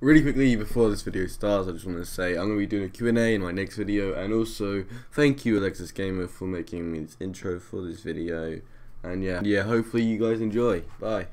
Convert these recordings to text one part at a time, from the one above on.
really quickly before this video starts, I just want to say I'm going to be doing a Q&A in my next video, and also thank you Alexis Gamer for making me this intro for this video, and yeah, yeah, hopefully you guys enjoy. Bye.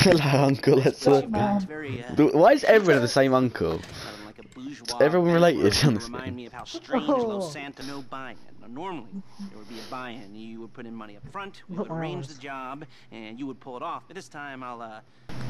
Please. Hello, uncle. Let's look. It's very, uh, Why is everyone the same uncle? kind like everyone related on this remind thing? me of how strange Los Santa no buy-in. Normally, there would be a buy-in. You would put in money up front, we would arrange the job, and you would pull it off. But this time, I'll uh,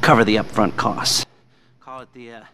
cover the upfront costs. Call it the uh,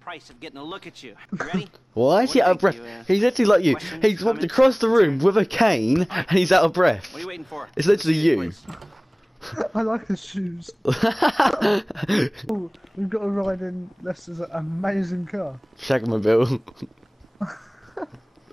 price of getting a look at you. You ready? Why is he What do out of breath? You, uh, He's literally like you. He's walked across the room with a cane and he's out of breath. What are you waiting for? It's literally you. I like his shoes. Oh, we've got a ride in Lester's amazing car. Shagmobile.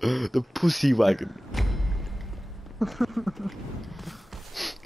the pussy wagon.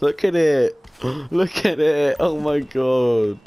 Look at it. Look at it. Oh my god.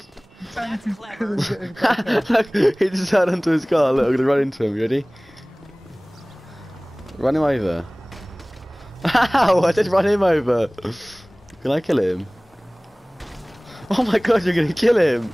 Look, he just held onto his car. Look, I'm gonna run into him. You ready? Run him over. Ow! I did run him over. Can I kill him? Oh my god, you're gonna kill him!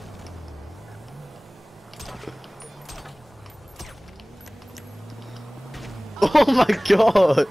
Oh my god!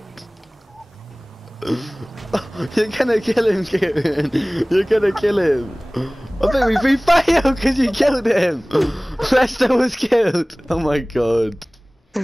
You're gonna kill him, Kieran! You're gonna kill him! I think we, we failed because you killed him! Lester was killed! Oh my god. we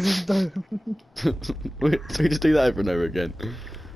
just do that over and over again.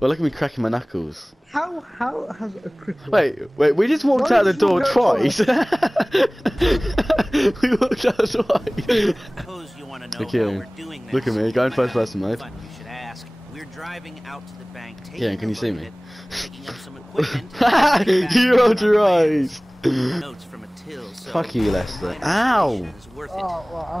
Well, look at me cracking my knuckles. how how has a cripple? Wait, wait, we just walked Why out the door walk out twice. we walked out twice. Suppose you want to know Look how here. we're doing this. Look at me, going first Find out. person mode. You should ask. We're driving out to the bank, taking Yeah, can you see me? at it, picking up some equipment. and bringing back you rolled your our eyes. Notes from a till, so Fuck you, Lester. Ow! investigation is. Oh, well, uh,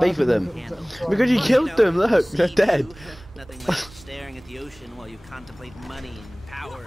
Beef with them. Because you killed them, look, they're dead. Nothing like staring at the ocean while you contemplate money and power,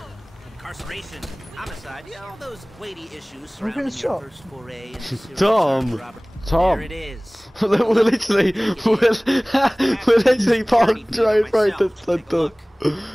incarceration, homicide, yeah, all those weighty issues We're surrounding getting your shot. first foray into Tom. Tom. There it is. we're literally, we're, we're literally parked right right at the door.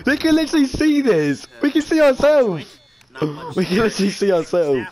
They can literally see this. We can see ourselves. We can literally see ourselves.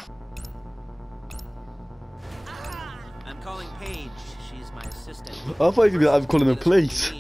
Calling Paige. She's my assistant. I thought you were I'm calling the police.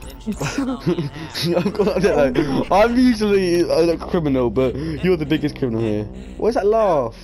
Then she's gonna call me and ask I'm, call- I don't know. I'm usually a criminal, but you're the biggest criminal here. What's that laugh?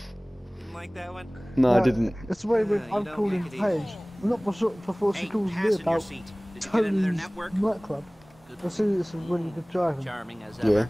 like that one. No, I didn't. It's the way with uh, Yeah, you I'm calling make it Paige. easy. Not before, before she calls me about seat. Did you get into their Tony's nightclub. Good I see it's a really good driving. Charming as Yeah.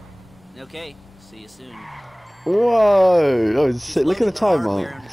Okay, see you soon. Whoa! Oh, She's sick. Look at the time hardware mark.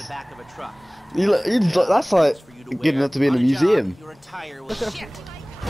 Into the back of a truck. You look, you look, that's like For you to good enough to be in a museum. Your attire will Look at-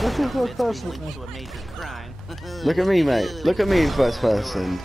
Look at the person me. linked to a major crime. Look at me, mate. Look at me in first person.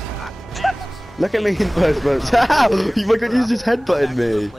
Look at me in first person. Ow! My god, you just headbutted me.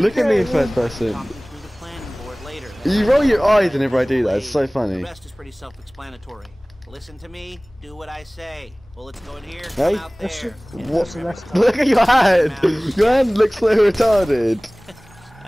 Look at me in first person. You through the planning board later. You roll your eyes whenever I do that. It's so funny. The rest is pretty self-explanatory. Listen to me, do what I say. Bullets go in here, Hey. come out there. it. What? The rest. Look at your hand. Your hand looks so retarded.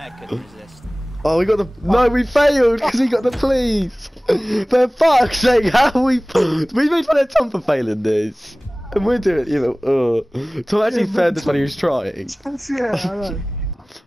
I couldn't resist. Oh, we got the. No, we failed because we got the police. For fuck's sake, how we. We made fun of Tom for failing this. And we're doing, you know, uh. Tom actually Yeah, failed this when he was trying. yeah, I know.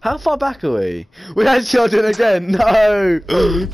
How far back are we? We actually are doing it again. No,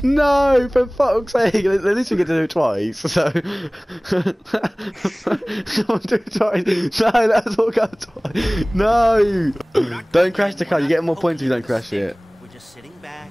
no, for fuck's sake. At least we get to do it twice. So, come on, do it twice. No, let's walk out twice. No, don't crash the car. You get more points if you don't crash it. We're just sitting back.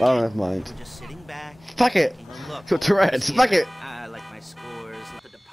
Oh, never mind. We're just sitting back. Fuck it. taking a look. Got Tourette's. Fuck it. I like my scores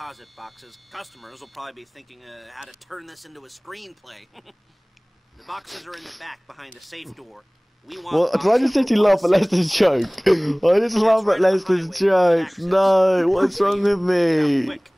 deposit boxes. Customers will probably be thinking uh, how to turn this into a screenplay. The boxes are in the back behind the safe door. We want Well, did I just literally laugh at Lester's joke? I just laugh at Lester's joke. No, what's wrong with me?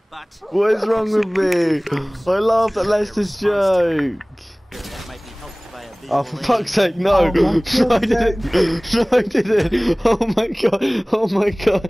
What is wrong with me? I laughed at Lester's joke. that might be helped by a Oh, for fuck's sake, no! Oh my no, I God, didn't! No, I didn't! Oh my god! Oh my god!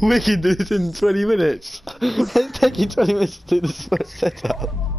we can do this in 20 minutes! It's taking 20 minutes to do this first setup.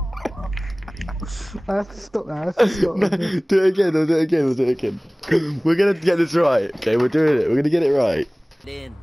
I have to stop now. I have to stop. No, do it again, we'll do it again, we'll do it again. We're gonna get this right, okay? We're doing it, we're gonna get it right. in.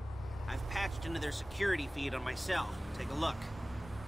I've patched into their security feed on my cell. Take a look.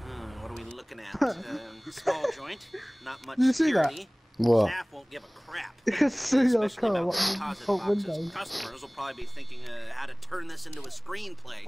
Hmm, what are we looking at? um, small joint, not much Did you see that? security. What? Staff won't give a crap. You can see your Especially car about what, deposit front boxes. window. Customers will probably be thinking uh, how to turn this into a screenplay.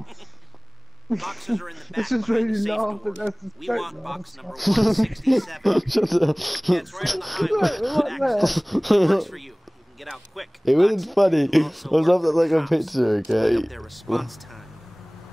Boxes are in the back This is really the safe loud, door. but that's the We joke, want man. box number 167. Shut up. Yeah, it's right on the highway. Look, Good look access. Works for you. You can get out quick. It wasn't But funny. it'll I was work up for like a picture, okay? up their response time.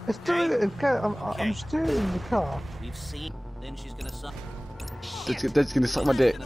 It's doing it. Okay, I'm, Okay. I'm still in the car. We've seen. Then she's gonna suck. That's, that's gonna suck my dick.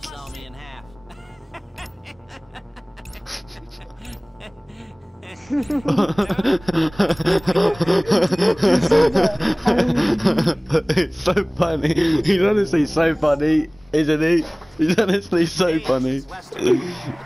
It's so funny. He's honestly so funny, isn't he? He's honestly so funny. it's Lester. The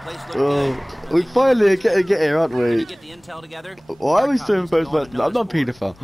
place looked Oh, we finally get get here, aren't we? get the intel together. Why are we hard still in copies first go? I'm not paedophile.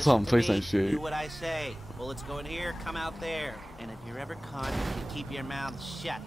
Tom, please don't shoot. Do what I say. Bullets go in here, come out there. And if you're ever caught, you keep your mouth shut.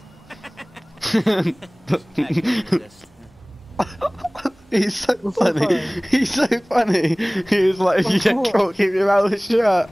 I can't resist. He's so funny. He's so funny. He was like, if you get caught, keep your mouth shut.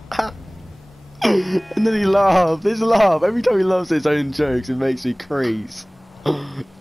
and then he laughed. This laugh. Every time he loves his own jokes, it makes me crease.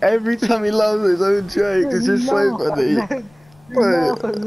Every time he loves his own jokes, it's just so funny. You laugh at.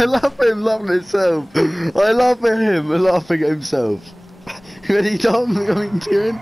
I laugh at him laughing at himself. I laugh at him laughing at himself. Ready, Tom? I mean, Kieran?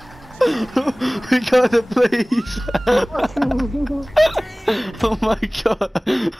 we got the police. oh my god.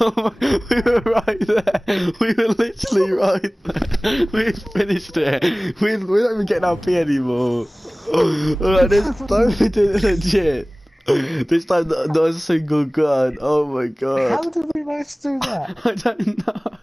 Oh my, we were right there. We were literally right there. We finished it. We, we're not even getting our pee anymore. Alright, this time we did it legit. This time not, not a single gun. Oh my god. How did we manage to do that? I don't know.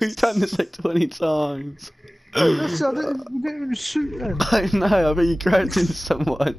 We've done this like 20 times. Listen, I didn't, we didn't even shoot them. I know, I bet you crashed into someone.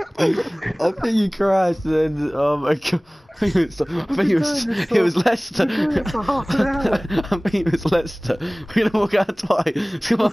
I think you crashed and then, oh my god. I think it was, I think it was, doing it was Lester. we've been doing it for half an hour. I think it was Lester. We're gonna walk out twice. Come on.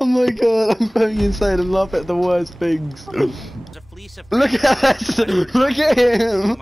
oh my god, I'm going insane. I'm laughing at the worst things. There's a fleece of Look at Lester. Look at him.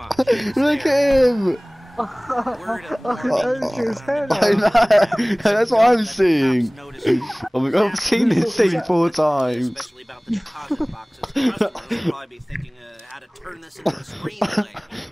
Look at him. Word of I can warning. only see his head I now. know. That's what I'm seeing. Cops notice Oh my god, I've seen this scene four times. Especially about the deposit boxes. Customers will probably be thinking uh, how to turn this into a screenplay.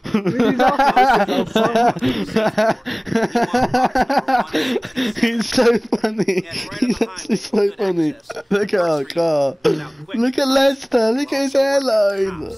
He's so funny. He's actually so funny. Look at our car. Look at Lester. Look at his hairline.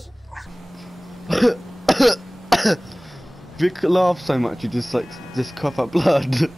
If you laugh so much, you just like just cough up blood.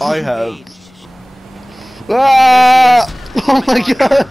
I have. Ah! Oh my god!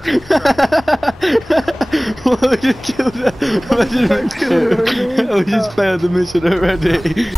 What we just killed her? Imagine we killed her. We just failed the mission already.